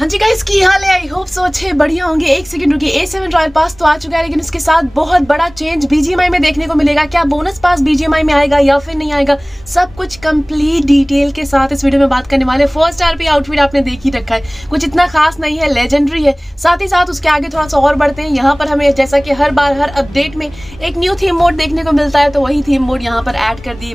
हाँ जी गाइस की हाल है? आई होप सो अच्छे, बढ़िया होंगे। एक सेकंड रुकिए ए सेवन रॉयल पास तो आ चुका है, लेकिन उसके साथ बहुत बड़ा चेंज बीजीएमआई में देखने को मिलेगा। क्या बोनस पास बीजीएमआई में आएगा या फिर नहीं आएगा? सब कुछ कंप्लीट डिटेल के साथ इस वीडियो में बात करने वाले फ़र्स्ट आरपी आउटफिट आपने देख ही रखा है। कुछ इतना खास नहीं है लेजेंडरी है। साथ ही साथ उसके आगे थोड़ा सा और बढ़ते हैं। यहाँ पर हमें जैसा कि हर बार, हर अपडेट में एक न्यू थीम मोड देखने को मिलता है तो वही थीम मोड यहाँ पर ऐड कर दिए।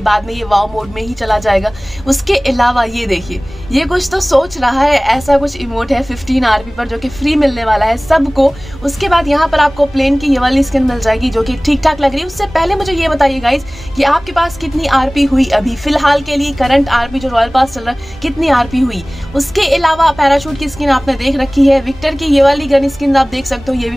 बाद में ये वाव मोड में ही चला जाएगा। उसके अलावा ये देखिए, ये कुछ तो सोच रहा है, ऐसा कुछ इमोट है फिफ्टीन आरपी पर, जो कि फ्री मिलने वाला है सबको। उसके बाद यहाँ पर आपको प्लेन की ये वाली स्किन मिल जाएगी, जो कि ठीक ठाक लग रही है। उससे पहले मुझे ये बताइए गाइज़ कि आपके पास कितनी आरपी हुई अभी? फ़िलहाल के लिए करंट आरपी जो रॉयल पास चल रहा है, कितनी आरपी हुई? उसके अलावा पैराशूट की स्किन आपने देख रखी है विक्टर की ये वाली गन स्किन आप देख सकते हो, ये भी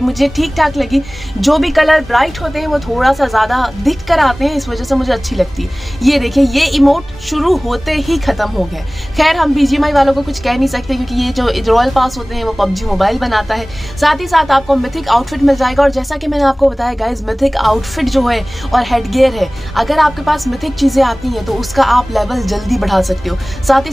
मुझे ठीक ठाक लगी। जो भी कलर ब्राइट होते हैं, वो थोड़ा सा ज़्यादा दिख कर आते हैं, इस वजह से मुझे अच्छी लगती है। ये देखिए, ये इमोट शुरू होते ही खत्म हो गए। खैर, हम बीजीएमआई वालों को कुछ कह नहीं सकते, क्योंकि ये जो रॉयल पास होते हैं, वो पबजी मोबाइल बनाता है। साथ ही साथ आपको मिथिक आउटफिट मिल जाएगा और जैसा कि मैंने आपको बताया गाइज़ मिथिक आउटफिट जो है और हेडगेयर है, अगर आपके पास मिथिक चीज़ें आती हैं तो उसका आप लेवल जल्दी बढ़ा सकते हो। साथ ही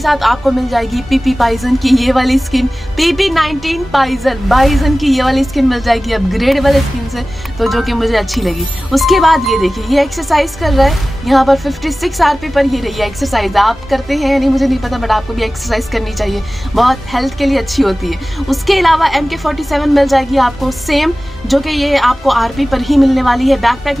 साथ आपको मिल जाएगी पीपी पाइजन की ये वाली skin PP nineteen Bizon Bizon की ये वाली स्किन मिल जाएगी अपग्रेडेबल स्किन से तो जो कि मुझे अच्छी लगी। उसके बाद ये देखिए, ये एक्सरसाइज कर रहा है। यहाँ पर 56 आरपी पर ये रही है एक्सरसाइज आप करते हैं यानी मुझे नहीं पता बट आपको भी एक्सरसाइज करनी चाहिए। बहुत हेल्थ के लिए अच्छी होती है। उसके अलावा एम के मिल जाएगी आपको सेम जो कि ये आपको आरपी पर ही मिलने वाली है। बैकपैक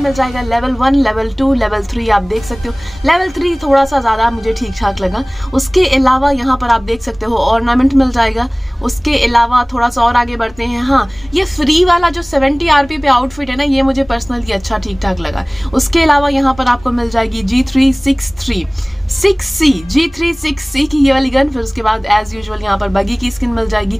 मिल जाएगा level one level two level three आप देख सकते हो। लेवल थ्री थोड़ा सा ज़्यादा मुझे ठीक ठाक लगा। उसके अलावा यहाँ पर आप देख सकते हो ऑर्नामेंट मिल जाएगा। उसके अलावा थोड़ा सा और आगे बढ़ते हैं। हाँ ये फ्री वाला जो सेवेंटी आरपी पे आउटफिट है ना, ये मुझे पर्सनली अच्छा ठीक ठाक लगा। उसके अलावा यहाँ पर आपको मिल जाएगी G three six three six C G three six C की ये वाली गन फिर उसके बाद एज यूजल यहाँ पर बगी की स्किन मिल जाएगी।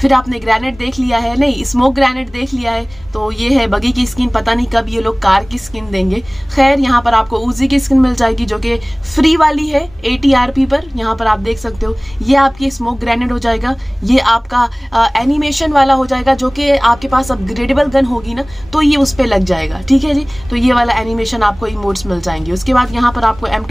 फिर आपने ग्रेनेड देख लिया है, नहीं स्मोक ग्रेनेड देख लिया है तो ये है बगी की स्किन पता नहीं कब ये लोग कार की स्किन देंगे। खैर, यहाँ पर आपको ऊजी की स्किन मिल जाएगी, जो कि फ्री वाली है एटी आरपी पर। यहाँ पर आप देख सकते हो, ये आपकी स्मोक ग्रेनेड हो जाएगा, ये आपका एनिमेशन वाला हो जाएगा, जो कि आपके पास अपग्रेडेबल गन होगी ना तो ये उस पर लग जाएगा, ठीक है जी? तो ये वाला एनिमेशन आपको इमोट्स मिल जाएँगे उसके बाद यहाँ पर आपको एम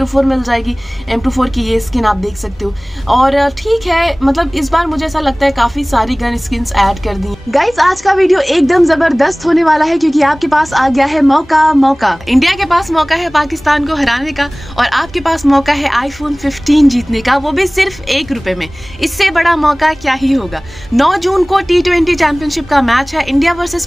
मिल जाएगी। एम टू फोर की ये स्किन आप देख सकते हो। और ठीक है मतलब इस बार मुझे ऐसा लगता है काफ़ी सारी गन स्किन ऐड कर दी। गाइस आज का वीडियो एकदम ज़बरदस्त होने वाला है क्योंकि आपके पास आ गया है मौका मौका। इंडिया के पास मौका है पाकिस्तान को हराने का और आपके पास मौका है आईफोन 15 जीतने का वो भी सिर्फ़ एक रुपए में। इससे बड़ा मौका क्या ही होगा। 9 जून को टी ट्वेंटी चैंपियनशिप का मैच है इंडिया वर्सेस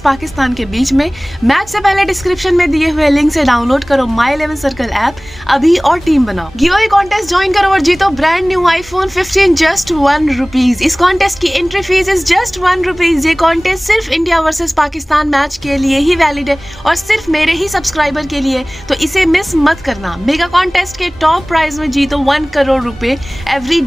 पाकिस्तान के बीच में। मैच से पहले डिस्क्रिप्शन में दिए हुए लिंक से डाउनलोड करो माई इलेवन सर्कल ऐप अभी और टीम बनाओ। गिव अवे कॉन्टेस्ट ज्वाइन करो और जीतो brand new iPhone 15 just one rupees इस कॉन्टेस्ट की entry fees is just one rupees ये कॉन्टेस्ट सिर्फ़ इंडिया वर्सेस पाकिस्तान मैच के लिए ही वैलिड है और सिर्फ़ मेरे ही सब्सक्राइबर के लिए। तो इसे मिस मत करना। मेगा कॉन्टेस्ट के टॉप प्राइज में जीतो वन करोड़ रुपए every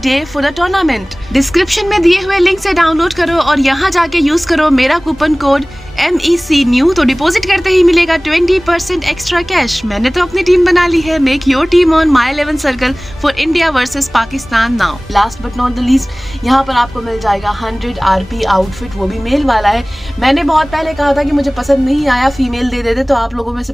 day for the tournament description में दिए हुए लिंक से डाउनलोड करो और यहाँ जाके यूज़ करो मेरा coupon code M E C new तो डिपॉजिट करते ही मिलेगा ट्वेंटी परसेंट एक्स्ट्रा कैश मैंने तो अपनी टीम बना ली है। Make your team on My Eleven Circle for India versus Pakistan now last but not the least यहाँ पर आपको मिल जाएगा हंड्रेड आर पी आउटफिट वो भी मेल वाला है। मैंने बहुत पहले कहा था कि मुझे पसंद नहीं आया फीमेल दे देते तो आप लोगों में से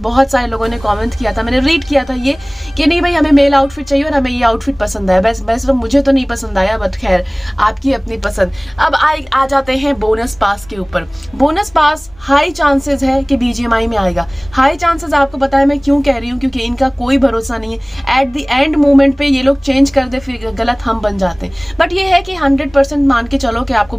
बहुत सारे लोगों ने कॉमेंट किया था। मैंने रीड किया था ये कि नहीं भाई हमें मेल आउटफिट चाहिए और हमें ये आउटफिट पसंद आया। बस बस मुझे तो नहीं पसंद आया बट खैर आपकी अपनी पसंद। अब आ, आ जाते हैं बोनस पास के ऊपर। बोनस पास हाई चांसेस है कि बीजीएमआई में आएगा। हाई चांसेस आपको पता है मैं क्यों कह रही हूँ? क्योंकि इनका कोई भरोसा नहीं है। एट द एंड मोमेंट पे ये लोग चेंज कर दे, फिर गलत हम बन जाते हैं। बट ये है कि हंड्रेड परसेंट मान के चलो कि आपको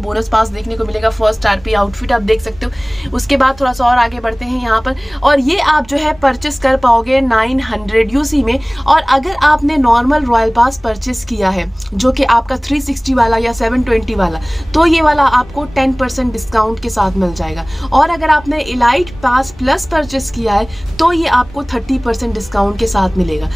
बोनस पास देखने को मिलेगा फ़र्स्ट आरपी आउटफिट आप देख सकते हो। उसके बाद थोड़ा सा और आगे बढ़ते हैं यहाँ पर। और ये आप जो है परचेस कर पाओगे नाइन हंड्रेड में। और अगर आपने नॉर्मल रॉयल पास परचेस किया है, जो कि आपका थ्री सिक्सटी वाला या सेवन ट्वेंटी वाला तो ये वाला आपको टेन परसेंट डिस्काउंट के साथ मिल जाएगा। और अगर आपने इलाइट पास प्लस परचेस किया है तो ये आपको 30 परसेंट डिस्काउंट के साथ मिलेगा।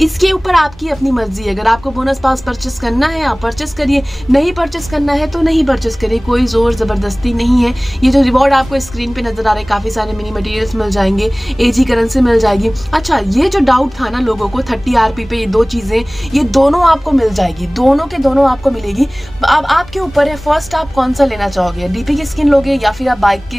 इसके ऊपर आपकी अपनी मर्ज़ी है। अगर आपको बोनस पास परचेस करना है, आप परचेस करिए। नहीं परचेस करना है तो नहीं परचेस करिए। कोई ज़ोर ज़बरदस्ती नहीं है। ये जो रिवॉर्ड आपको स्क्रीन पे नज़र आ रहे हैं, काफ़ी सारे मिनी मटीरियल्स मिल जाएँगे। एजी करेंसी मिल जाएगी। अच्छा ये जो डाउट था ना लोगों को थर्टी आर पे ये दो चीज़ें, ये दोनों आपको मिल जाएगी। दोनों के दोनों आपको मिलेगी। अब आपके ऊपर है फ़र्स्ट आप कौन सा लेना चाहोगे? डीपी की स्किन लोगे या फिर आप बाइक की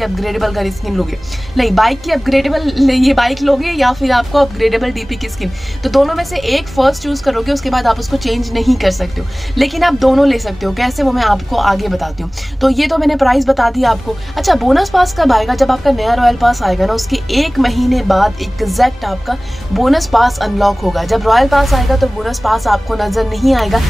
अपग्रेडेबल कलर स्किन लोगे? नहीं बाइक की अपग्रेडेबल ये बाइक लोगे या फिर आपको अपग्रेडेबल डीपी की स्किन तो दोनों में से एक फ़र्स्ट चूज़ करोगे, उसके बाद आप उसको चेंज नहीं कर सकते हो। लेकिन आप दोनों ले सकते हो, कैसे वो मैं आपको आगे बताती हूँ। तो ये तो मैंने प्राइस बता दी आपको। अच्छा बोनस पास कब आएगा? जब आपका नया रॉयल पास आएगा ना, उसके एक महीने बाद एग्जैक्ट आपका बोनस पास अनलॉक होगा। जब रॉयल पास आएगा तो बोनस पास आपको नज़र नहीं आएगा।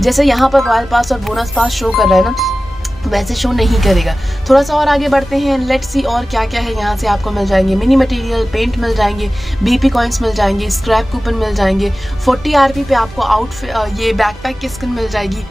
जैसे यहाँ पर रॉयल पास और बोनस पास शो कर रहा है ना वैसे शो नहीं करेगा। थोड़ा सा और आगे बढ़ते हैं। लेट सी और क्या क्या है यहाँ से आपको मिल जाएँगे। मिनी मटेरियल पेंट मिल जाएँगे बीपी कॉइन्स मिल जाएँगे स्क्रैप कूपन मिल जाएँगे। 40 आरपी पे आपको आउट ये बैकपैक की स्किन मिल जाएगी।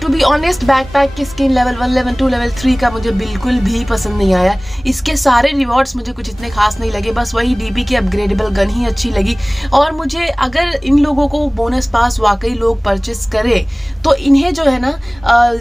टू बी ऑनेस्ट बैकपैक की skin level one level two level three का मुझे बिल्कुल भी पसंद नहीं आया। इसके सारे रिवॉर्ड्स मुझे कुछ इतने खास नहीं लगे। बस वही डी की अपग्रेडेबल गन ही अच्छी लगी। और मुझे अगर इन लोगों को बोनस पास वाकई लोग परचेस करें तो इन्हें जो है ना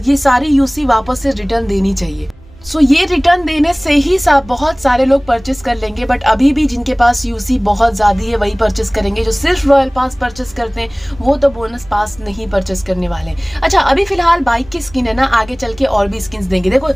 ये सारी यूसी वापस से रिटर्न देनी चाहिए। सो ये रिटर्न देने से ही सा बहुत सारे लोग परचेस कर लेंगे बट अभी भी जिनके पास यूसी बहुत ज़्यादा है, वही परचेस करेंगे, जो सिर्फ़ रॉयल पास परचेस करते हैं, वो तो बोनस पास नहीं परचेस करने वाले। अच्छा अभी फ़िलहाल बाइक की स्किन है ना, आगे चल के और भी स्किन देंगे। देखो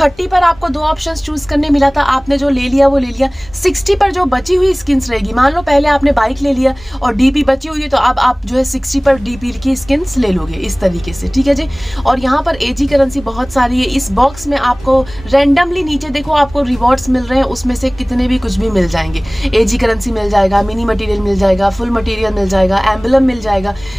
थर्टी पर आपको दो ऑप्शन चूज़ करने मिला था, आपने जो ले लिया, वो ले लिया। सिक्सटी पर जो बची हुई स्किन रहेगी, मान लो पहले आपने बाइक ले लिया और डीपी बची हुई है तो अब आप जो है सिक्सटी पर डीपी की स्किन ले लोगे, इस तरीके से, ठीक है जी? और यहाँ पर एजी करेंसी बहुत सारी है, इस बॉक्स में आपको रैंडमली नीचे देखो आपको रिवॉर्ड्स मिल रहे हैं, उसमें से कितने भी कुछ भी मिल जाएँगे। एजी करेंसी मिल जाएगा मिनी मटेरियल मिल जाएगा फुल मटेरियल मिल जाएगा एम्बलम मिल जाएगा।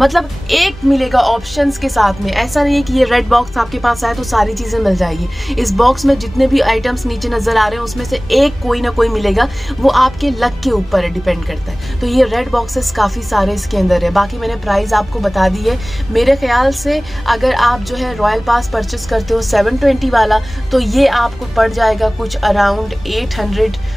मतलब एक मिलेगा ऑप्शंस के साथ में। ऐसा नहीं है कि ये रेड बॉक्स आपके पास आए तो सारी चीज़ें मिल जाएगी। इस बॉक्स में जितने भी आइटम्स नीचे नज़र आ रहे हैं, उसमें से एक कोई ना कोई मिलेगा, वो आपके लक के ऊपर डिपेंड करता है। तो ये रेड बॉक्सेस काफ़ी सारे इसके अंदर है। बाकी मैंने प्राइस आपको बता दी है। मेरे ख्याल से अगर आप जो है रॉयल पास परचेस करते हो सेवन वाला तो ये आपको पड़ जाएगा कुछ अराउंड 800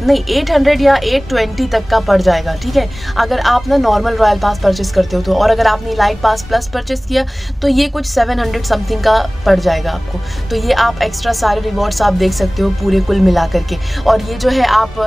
नहीं 800 या 820 तक का पड़ जाएगा, ठीक है? अगर आप ना नॉर्मल रॉयल पास परचेस करते हो तो और अगर आपने लाइट पास प्लस परचेस किया तो ये कुछ 700 समथिंग का पड़ जाएगा आपको। तो ये आप एक्स्ट्रा सारे रिवॉर्ड्स आप देख सकते हो पूरे कुल मिला करके। और ये जो है आप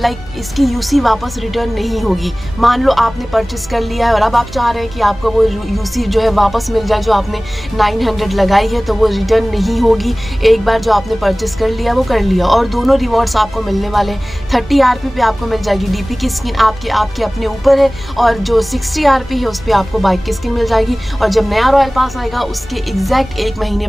लाइक इसकी यूसी वापस रिटर्न नहीं होगी। मान लो आपने परचेस कर लिया है और अब आप चाह रहे हैं कि आपको वो यूसी जो है वापस मिल जाए, जो आपने 900 लगाई है तो वो रिटर्न नहीं होगी। एक बार जो आपने परचेस कर लिया, वो कर लिया। और दोनों रिवॉर्ड्स आपको मिलने वाले हैं। थर्टी आर पे आपको मिल जाएगी डीपी की स्किन आपके आपके अपने ऊपर है। और जो सिक्सटी आर है, उस पर आपको बाइक की स्किन मिल जाएगी। और जब नया रॉयल पास आएगा, उसके एग्जैक्ट एक महीने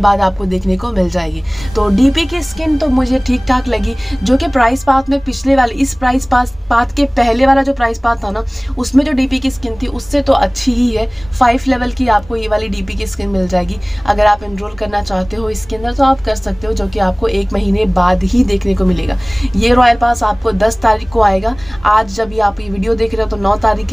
बाद आपको देखने को मिल जाएगी। तो डीपी की स्किन तो मुझे ठीक ठाक लगी, जो कि प्राइस पाथ में पिछले वाले, इस प्राइस पास पाथ के पहले वाला जो प्राइस पाथ था ना, उसमें जो डीपी की स्किन थी, उससे तो अच्छी ही है। फाइव लेवल की आपको ये वाली डीपी की स्किन मिल जाएगी। अगर आप इनरोल करना चाहते हो इसके अंदर तो आप कर सकते हो। जो कि आपको एक महीने बाद ही देखने को मिलेगा। ये रॉयल पास आपको 10 तारीख को आएगा। आज जब ये आप ये वीडियो देख रहे हो तो 9 तारीख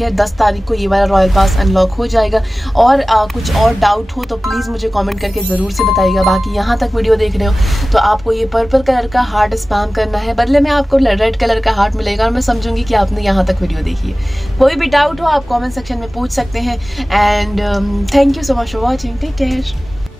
है। 10 तारीख को ये वाला रॉयल पास अनलॉक हो जाएगा। और आ, कुछ और डाउट हो तो प्लीज़ मुझे कमेंट करके ज़रूर से बताइएगा। बाकी यहाँ तक वीडियो देख रहे हो तो आपको ये पर्पल कलर का हार्ट स्पैम करना है। बदले में आपको रेड कलर का हार्ट मिलेगा और मैं समझूँगी कि आपने यहाँ तक वीडियो देखी है। कोई भी डाउट हो आप कॉमेंट सेक्शन में पूछ सकते हैं। And thank you so much for watching take care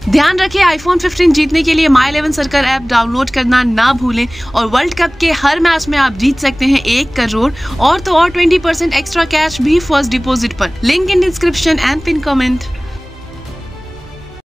ध्यान रखें आईफोन 15 जीतने के लिए My Eleven Circle app download करना ना भूलें और वर्ल्ड कप के हर मैच में आप जीत सकते हैं एक करोड़ और तो और 20% एक्स्ट्रा कैश भी फ़र्स्ट डिपॉजिट पर। Link in description and pin comment